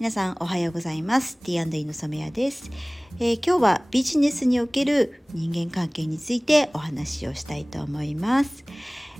皆さんおはようございます。T&E の染谷です、えー、今日はビジネスにおける人間関係についてお話をしたいと思います、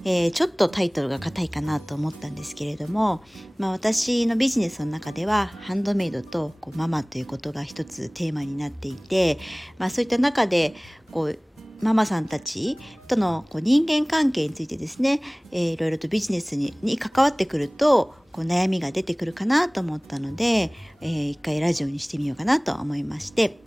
えー、ちょっとタイトルが硬いかなと思ったんですけれども、まあ、私のビジネスの中ではハンドメイドとこうママということが一つテーマになっていて、まあ、そういった中でこうママさんたちとのこう人間関係についてですね、えー、いろいろとビジネスにに関わってくるとこう悩みが出てくるかなと思ったので、えー、一回ラジオにしてみようかなと思いまして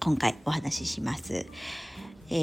今回お話しします。え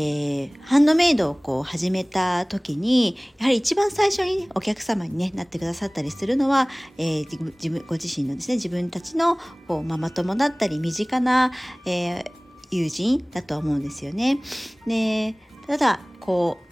ー、ハンドメイドをこう始めた時にやはり一番最初に、ね、お客様に、ね、なってくださったりするのは、えー、自分ご自身のですね自分たちのこうママ友だったり身近な、えー、友人だと思うんですよね。でただこう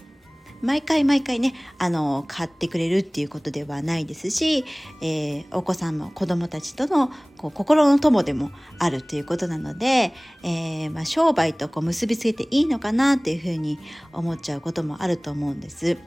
毎回毎回ねあの買ってくれるっていうことではないですし、えー、お子さんの子供たちとのこう心の友でもあるということなので、えー、まあ、商売とこう結びつけていいのかなっていうふうに思っちゃうこともあると思うんです。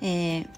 えー、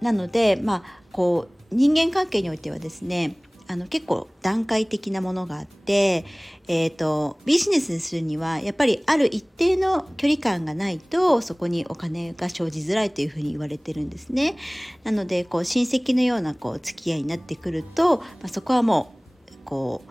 なので、まあ、こう人間関係においてはですねあの結構段階的なものがあって、えーと、ビジネスにするにはやっぱりある一定の距離感がないとそこにお金が生じづらいというふうに言われてるんですね。なのでこう親戚のようなこう付き合いになってくると、まあ、そこはもうこう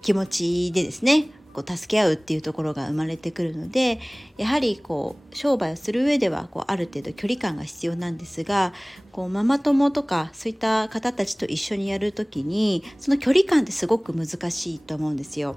気持ちでですねこう助け合うっていうところが生まれてくるのでやはりこう商売をする上ではこうある程度距離感が必要なんですがこうママ友とかそういった方たちと一緒にやる時にその距離感ってすごく難しいと思うんですよ。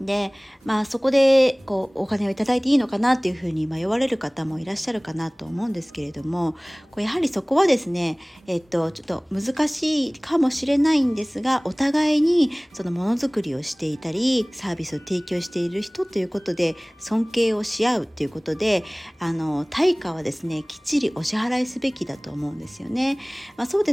でまあそこでこうお金をいいていいのかなっていうふうに迷われる方もいらっしゃるかなと思うんですけれどもこうやはりそこはですねえっとちょっと難しいかもしれないんですがお互いにそのものづくりをしていたりサービスを提供している人ということで尊敬をし合うっていうことであの対価はですねきっちりお支払いすべきだと思うんですよね。まあ、そうで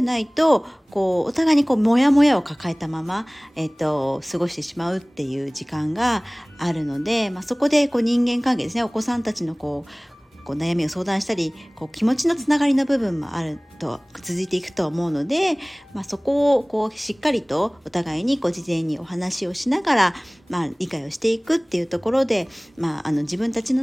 ないとこうお互いにこうモヤモヤを抱えたまま、えっと、過ごしてしまうっていう時間があるので、まあ、そこでこう人間関係ですねお子さんたちのこうこう悩みを相談したりこう気持ちのつながりの部分もあると続いていくと思うので、まあ、そこをこうしっかりとお互いにこう事前にお話をしながら、まあ、理解をしていくっていうところで、まあ、あの自分たちの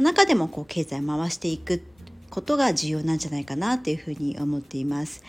中でもこう経済を回していくことが重要なんじゃないかなというふうに思っています。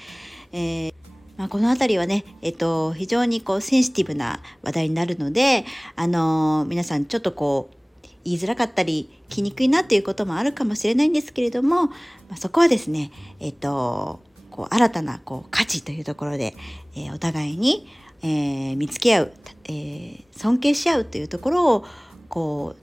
えーまあ、この辺りはね、えっと、非常にこうセンシティブな話題になるので、あのー、皆さんちょっとこう言いづらかったり気にくいなっていうこともあるかもしれないんですけれども、まあ、そこはですね、えっと、こう新たなこう価値というところで、えー、お互いに、えー、見つけ合う、えー、尊敬し合うというところをこ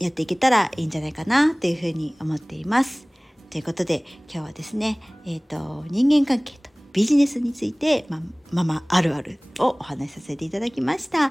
うやっていけたらいいんじゃないかなというふうに思っています。ということで今日はですね、えーと人間関係とビジネスについて、まママあるあるをお話しさせていただきました。は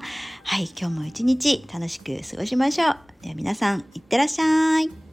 い、今日も一日楽しく過ごしましょう。では皆さん、いってらっしゃい。